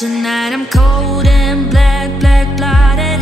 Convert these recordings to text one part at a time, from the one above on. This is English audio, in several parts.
Tonight I'm cold and black, black blotted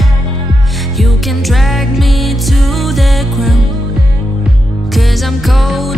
You can drag me to the ground. Cause I'm cold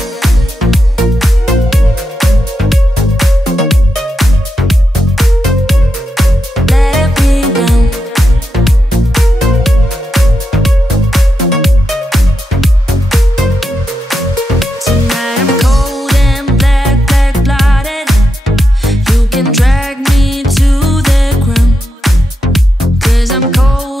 cold.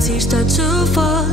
empties start to fall.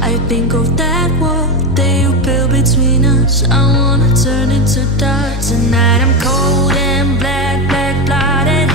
I think of that wall they built between us. I wanna turn into dust. Tonight I'm cold and black, black blotted.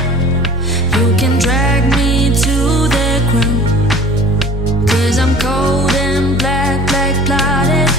You can drag me to the ground. Cause I'm cold and black, black blotted.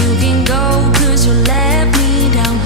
You can go cause you let me down.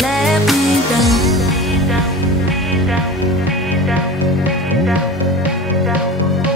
Let me down. Let me down, me down, let me down, let me down.